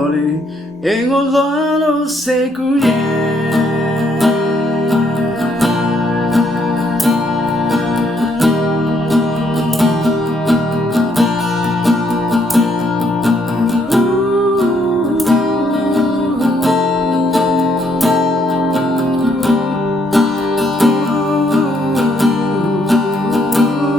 တော်လေးအင်ကိုသွားလို့စေကူရဲ့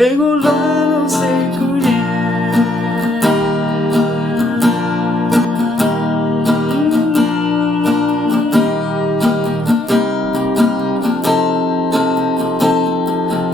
ego long se kune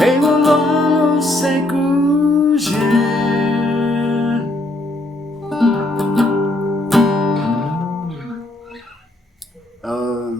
ego long se kuje um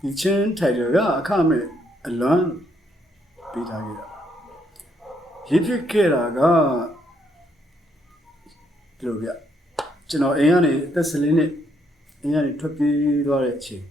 ဒီချင်း title ကအခမဲ့အလွန်ပေးထားခဲ့တာ ရေးဖြစ်ခဲ့တာကဒီလိုဗျကျွန်တော်အိမ်ကနေအသက်14နှစ်အိမ်ကနေထွက်ပြေးသွားတဲ့အချိန်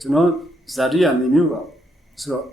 ကျွန်တော်ဇာတိယာနေမျိုးပါဆိုတော့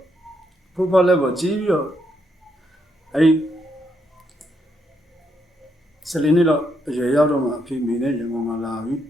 ဖူဖလက်ပေါ်ကြီးပြီးတော့အဲ့ဒီ14နှစ်လောက်အရွယ်ရောက်တော့မှအဖေမိနဲ့ရန်ကုန်မှာလာပြီး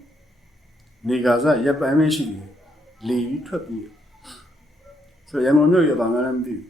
နေကာစရပ်ပိုင်းမရှိတယ်လေပြီးထွက်ပြီးတယ်ဆိုတော့ရန်ကုန်မြို့ရပါမှလည်းမသိဘူး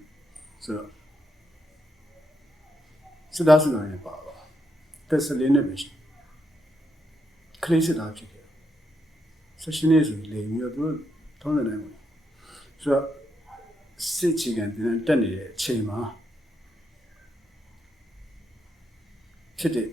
ဆိုတော့ စစ်သားစုတော်ရင်ပါပါတက်14နှစ်ပဲရှိခလေးစစ်သားဖြစ်တယ်ဆက်ရှင်နေဆိုလေပြီးတော့သူတို့ထုံးတယ်နိုင်ဘူးဆိုတော့စစ်ချီကန်တင်တက်နေတဲ့အချိန်မှာဖြစ်တဲ့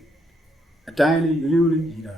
အတိုင်းလေးရိုးရိုးလေးကြီးတာ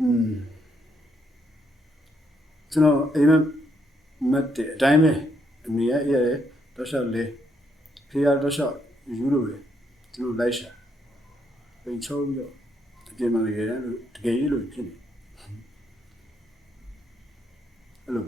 อืมကျွန်တော်အိမ်မက်မတ်တဲ့အတိုင်းပဲအမေရဲ့ရဲ့တော့ရှောက်လေဖေရတော့ရှောက် ယူလို့လေကျွန်တော်လိုက်ရှာပင်ချုံးပြီးတော့အပြင်မှာရေတယ်လို့တကယ်ကြီးလို့ဖြစ်နေအဲ့လို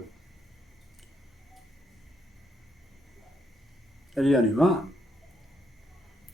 အဲ့ဒီကနေမှ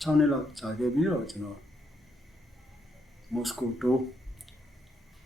6နှစ်လောက်ကြာခဲ့ပြီးတော့ကျွန်တော်မော်စကိုတို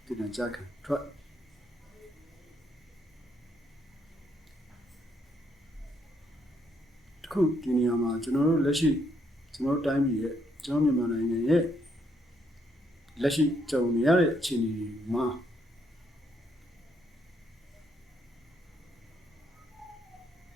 တင်ကြခံထွက် တခုဒီနေရာမှာကျွန်တော်တို့လက်ရှိကျွန်တော်တို့တိုင်းပြည်ရဲ့ကျွန်တော်မြန်မာနိုင်ငံရဲ့လက်ရှိကြုံနေရတဲ့အခြေအနေတွေမှာ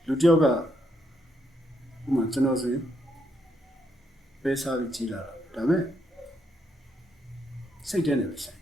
လူတစ်ယောက်ကဥပမာကျွန်တော်ဆိုရင်ပဲစားပြီးကြီးလာတာဒါပေမဲ့စိတ်ထဲနဲ့ပဲဆိုင်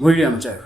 မွေးရမကြိုက်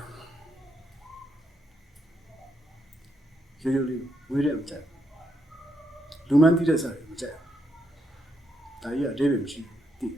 ဘူးရိုးရိုးလေးမွေးရမကြိုက်ဘူး လူမှန်းသိတဲ့စားတွေမကြိုက်ဘူးဒါကြီးအတိတ်ပဲမရှိဘူးသိ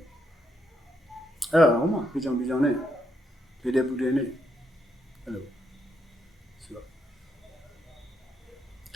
အဲ့တော့ဟောမှာဒီကြောင်ဒီကြောင်နဲ့ဒီတဲ့ပူတဲ့နဲ့အဲ့လိုဆိုတော့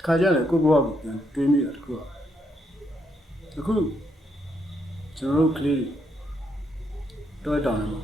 ခါကြလေကိုဘွားကိုပြန်တွေးမိတာတခုကအခုကျွန်တော်တို့ကလေးတွေတွဲတောင်းနေမှာ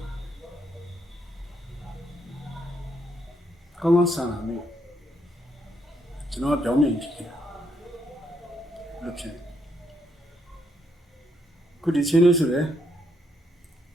ကောင်းကောင်းဆန်လာမိကျွန်တော်ကပြောင်းနေကြည့်တယ် လို့ဖြစ်ခုဒီချင်းလေးဆိုလေ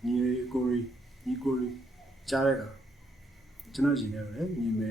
ညီကိုရီညီကိုရီကြားရတာကျွန်တော်ရှင်နေတယ်ညီမေ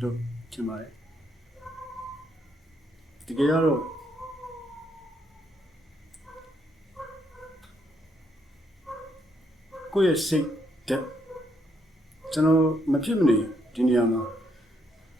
တို့ချင်ပါတယ်တကယ်တော့ကိုယ့်ရဲ့စိတ်တက်ကျွန်တော်မဖြစ်မနေဒီနေရာမှာ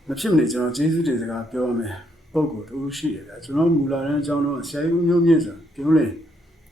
မဖြစ်မနေကျွန်တော်ကျေးဇူးတင်စကားပြောရမယ် ပုံကိုတူရှိတယ်ဗျာကျွန်တော်မူလာတဲ့အကြောင်းတော့ဆရာကြီးဦးမျိုးမြင့်ဆိုပြောလေ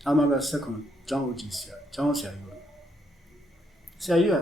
အမကဆက်ခွန်ကျောင်းဦးကြီးဆရာကျောင်းဆရာကြီးပါဆရာကြီးက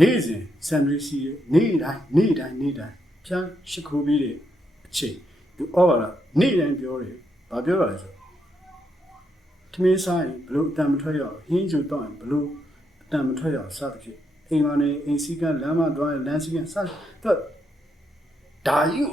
နေ့စဉ်ဆမ်ရီစီနေ့တိုင်းနေ့တိုင်းနေ့တိုင်းဖြန်းရှိခိုးပြီးတဲ့အချိန်သူဩဘာလာနေ့တိုင်းပြောတယ်ဘာပြောရလဲဆိုထမင်းစားရင်ဘလို့အတန်မထွက်ရအောင်ဟင်းကျူတော့ရင်ဘလို့အတန်မထွက်ရအောင်စသဖြင့်အိမ်မနေအိမ်စီကလမ်းမသွားရင်လမ်းစီကစသူဒါယူ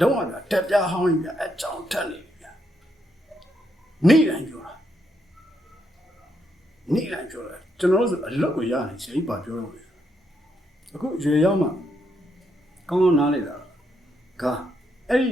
လုံးဝတက်ပြားဟောင်းကြီးအကြောင်းထက်နေပြီဗျာနေ့တိုင်းပြောတာနေ့တိုင်းပြောတာကျွန်တော်တို့အလွတ်ကိုရနေဆရာကြီးပါပြောတော့တယ်အခုရွေရောက်မှကောင်းကောင်းနားလေတာကအဲ့ဒီ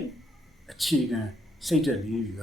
အခြေခံစိတ်သက်လေးတွေက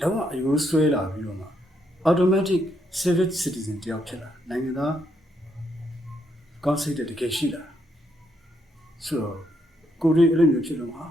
လုံးဝအယိုးဆွဲလာပြီးတော့မှ automatic civic citizen တယောက်ဖြစ်လာနိုင်ငံသားကောင်းစိတ်တဲ့တကယ်ရှိလာဆိုတော့ ကိုရီအဲ့လိုမျိုးဖြစ်လို့ဟာ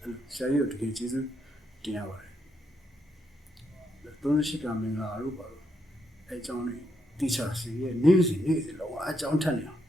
အဲ့လိုဆရာကြီးတို့တကယ်ကျေးဇူးတင်ရပါတယ်38ကမင်္ဂလာတို့ပါတော့အဲအကြောင်းလေးတိကျစီရဲ့နေ့စဉ်နေ့စဉ်လုံးဝအကြောင်းထက်နေအောင်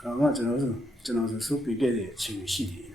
ဒါမှကျွန်တော်ဆိုကျွန်တော်ဆိုစုပြီးခဲ့တဲ့အချိန်ရှိတယ်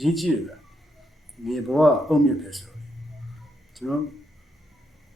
ရေးကြည့်ရလားမြေဘဝအုံမြင့်ပဲဆိုတော့ကျွန်တော်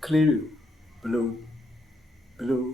ကလေးတွေဘလို့ဘလို့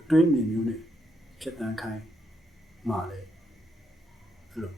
အတွင်းမြင်မျိုးနဲ့ဖြစ်တန်းခိုင်းမှာလဲ အဲ့လို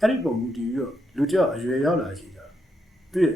အဲ့ဒီပုံမူတည်ပြီးတော့လူတယောက်အရွယ်ရောက်လာရှိတာတွေ့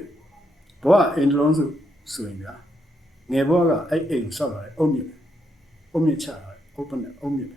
ဘဝအင်တလုံးဆိုဆိုရင်ဗျာငယ်ဘဝကအဲ့အိမ်ဆောက်လာတယ်အုံမြင့်အုံမြင့်ချလာတယ် open အုံမြင့်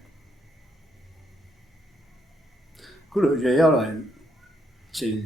ခုလိုရွယ်ရောက်လာရင်ချိန်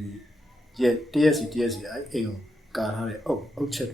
ရဲ့တရက်စီတရက်စီအဲ့အိမ်ကိုကာထားတဲ့အုပ်အုပ်ချက်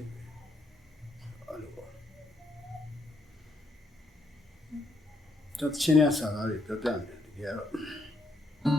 အဲ့လိုပေါ့ကျွန်တော်ချင်းရဆာသားတွေပြောပြတယ်တကယ်တော့ အိ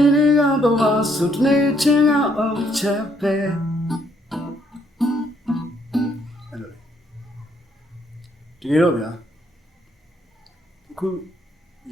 မ်လေးကဘဝစုတနေချင်းကအုပ်ချက်ပဲအဲ့လိုဒီတော့ဗျာအခု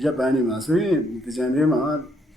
ရပ်ပန်းနေမှာဆိုရင်ဒီကြံလေးမှာ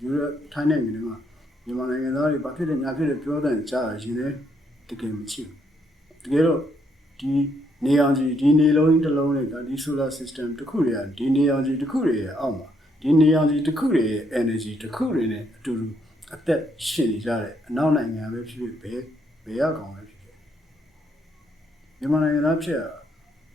ယူရထိုင်းနိုင်ငံတွေမှာ မြန်မာနိုင်ငံသားတွေဘာဖြစ်တယ်ညာဖြစ်တယ်ပြောတဲ့ကြားရရင်လည်းတကယ်မချစ်ဘူးတကယ်တော့ဒီနေအောင်ကြီးဒီနေလုံးကြီးတစ်လုံးနဲ့ဒီ solar system တစ်ခုတွေကဒီနေအောင်ကြီးတစ်ခုတွေရဲ့အောက်မှာဒီနေအောင်ကြီးတစ်ခုတွေရဲ့ energy တစ်ခုတွေနဲ့အတူတူအသက်ရှင်နေကြတဲ့အနောက်နိုင်ငံပဲဖြစ်ဖြစ်ဘယ်ဘယ်ရကောင်ပဲဖြစ်ဖြစ်မြန်မာနိုင်ငံသားဖြစ်ရ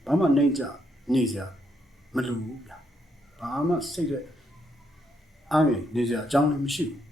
ဘာမှနှိမ့်ကြနေကြမလူဘူးဗျာဘာမှစိတ်တဲ့အားငယ်နေကြအကြောင်းလည်းမရှိဘူး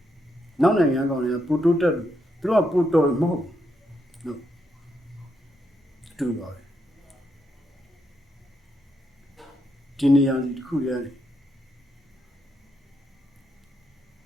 နောက်နိုင်ငံကောင်တွေကပူတိုးတက်လို့သူတို့ကပူတော်မဟုတ်ဘူးနော်အတူပါပဲဒီနေရာကြီးတစ်ခုရဲ့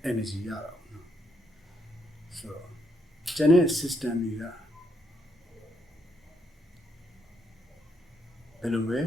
energy ရတာပေါ့နော်ဆိုတော့ကျန်တဲ့ system တွေကဘယ်လိုပဲ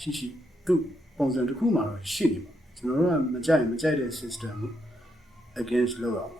ရှိရှိသူ့ပုံစံတစ်ခုမှတော့ရှိနေမှာကျွန်တော်တို့ကမကြိုက်မကြိုက်တဲ့ system ကို against လုပ်အောင်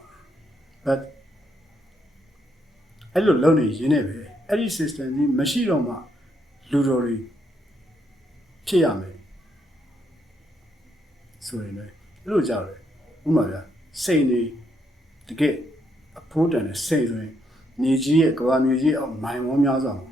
but အဲ့လိုလုပ်နေရင်းနဲ့ပဲအဲ့ဒီ system ကြီးမရှိတော့မှလူတော်တွေဖြစ်ရမယ်ဆိုရင်လည်းအဲ့လိုကြောက်တယ်ဥပမာပြစိတ်နေတကယ်အဖိုးတန်တဲ့စိတ်ဆိုရင်မြေကြီးရဲ့ကဘာမြေကြီးအောင်မိုင်ဝန်းများစွာမှာ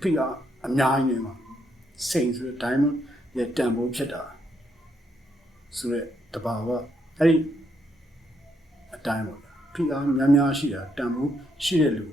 ဖိအားအများကြီးနေမှာစိတ်ဆိုတဲ့ diamond ရဲ့တန်ဖိုးဖြစ်တာဆိုတဲ့တဘာဝအဲ့ဒီ အတိုင်းပေါ့ဖိအားများများရှိတာတန်ဖိုးရှိတဲ့လူ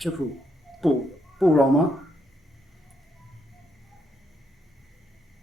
ဖြစ်ဖို့ပို့ပို့တော့မှ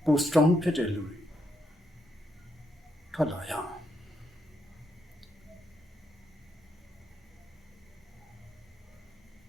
ပို strong ဖြစ်တဲ့လူတွေထွက်လာရအောင်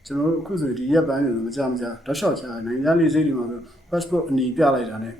ကျွန်တော်တို့အခုဆိုဒီရက်ပိုင်းနေမကြမကြတော့ရှော့ချနိုင်ငံခြားလေးစိတ်တွေမှာဆို passport အနီပြလိုက်တာ ਨੇ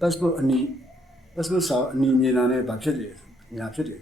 passport အနီ passport စာအနီမြင်တာ ਨੇ ဘာဖြစ်တယ်ညာဖြစ်တယ်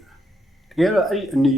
တကယ်တော့အဲ့ဒီအနီ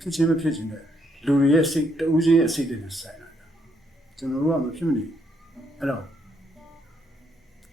ဖြစ်ချင်းမဖြစ်ချင်းတဲ့လူတွေရဲ့စိတ်တူးချင်းရဲ့စိတ်တွေနဲ့ဆိုင်တာကျွန်တော်တို့ကမဖြစ်မနေအဲ့တော့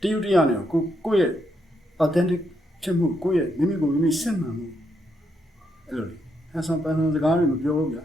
တယူတရားနဲ့ကိုကိုယ့်ရဲ့ authentic ဖြစ်မှုကိုယ့်ရဲ့မိမိကိုယ်မိမိစစ်မှန်မှုအဲ့လိုလေအဆောင်ပန်းစကားတွေမပြောဘူးဗျာ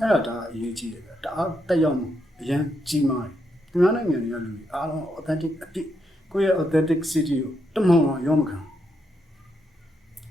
အဲ့ဒါဒါအရေးကြီးတယ်ဗျာတအားတက်ရောက်မှုအရန်ကြီးမားတယ်သူများနိုင်ငံတွေကလူတွေအားလုံး authentic အပြည့်ကိုယ့်ရဲ့ authentic city ကိုတမန်အောင်ရောမခံ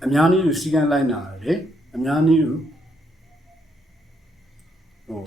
အများနည်းလူစီကံလိုက်နာတယ်လေအများနည်းလူဟို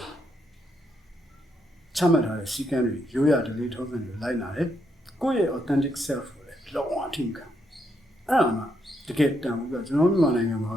ချမှတ်ထားတဲ့စီကံတွေရိုးရဒလေးထုံးစံတွေလိုက်နာတယ်ကိုယ့်ရဲ့ authentic self ကိုလည်းလုံးဝအထင်ခံအဲ့ဒါမှတကယ်တန်ဖို့ပြကျွန်တော်မြန်မာနိုင်ငံမှာ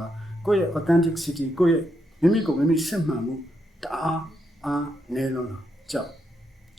ကိုယ့်ရဲ့ authenticity ကိုယ့်ရဲ့မိမိကိုယ်မိမိစစ်မှန်မှုတအားအားနေလုံးတော့ကြောက်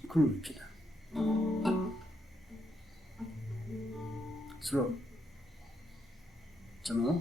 အခုလိုဖြစ်တာဆိုတော့ ကျွန်တော်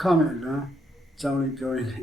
ခမယ်လမ်းကြောင်းလေးပြောရင်းနဲ့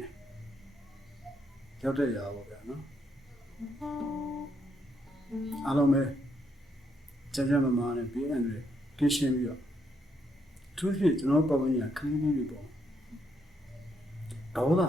ရောက်တဲ့ရာပေါ့ဗျာနော်အားလုံးပဲကြကြမမာနဲ့ဘေးအန္တရာယ်ကင်းရှင်းပြီးတော့သူဖြစ်ကျွန်တော်ပတ်ဝန်းကျင်ကခလေးလေးတွေပေါ့ဒေါသ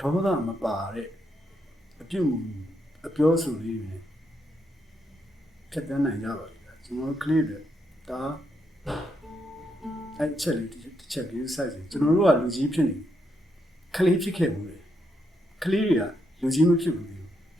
ဒေါသမပါတဲ့အပြုတ်မှုအပြောဆိုလေးတွေနဲ့ဖြတ်တန်းနိုင်ကြပါလိမ့်မယ်ကျွန်တော်ကလေးတွေဒါ အဲ့ချက်လေးတစ်ချက်လေးစိုက်စီကျွန်တော်တို့ကလူကြီးဖြစ်နေခလေးဖြစ်ခဲ့ဘူးလေခလေးတွေကလူကြီးမဖြစ်ဘူး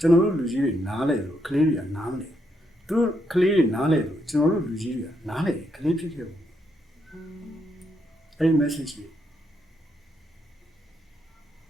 ကျွန်တော်တို့လူကြီးတွေနားလဲလို့ခလေးတွေကနားမလဲသူတို့ကလေးတွေနားလဲလို့ကျွန်တော်တို့လူကြီးတွေကနားလဲကလေးဖြစ်ခဲ့ဘူးအဲ့ဒီ message တွေ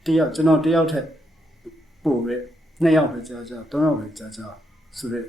တယောက်ကျွန်တော်တယောက်ထက်ပို့ပဲနှစ်ယောက်ပဲကြားကြားသုံးယောက်ပဲကြားကြားဆိုတော့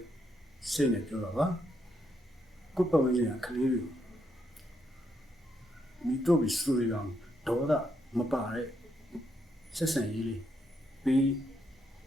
စိတ်နဲ့ပြောတာပါကိုယ်ပတ်ဝန်းကျင်ကကလေးတွေ မိတို့ပြီးစူရီကောင်ဒေါသမပါတဲ့ဆက်ဆံရေးလေးပြီး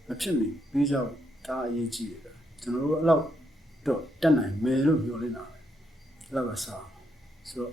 မဖြစ်မီပြီးကြောက်ဒါအရေးကြီးတယ်ကျွန်တော်တို့အဲ့လောက်တော့တက်နိုင်မယ်လို့ပြောနေတာပဲအဲ့လောက်ပဲစားဆိုတော့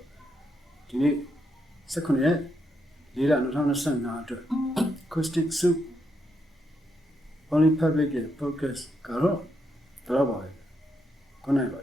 ဒီနေ့19ရက်လေးလ2025အတွက် acoustic soup only public focus ကတော့တော့ပါပဲခုနိုင်ပါ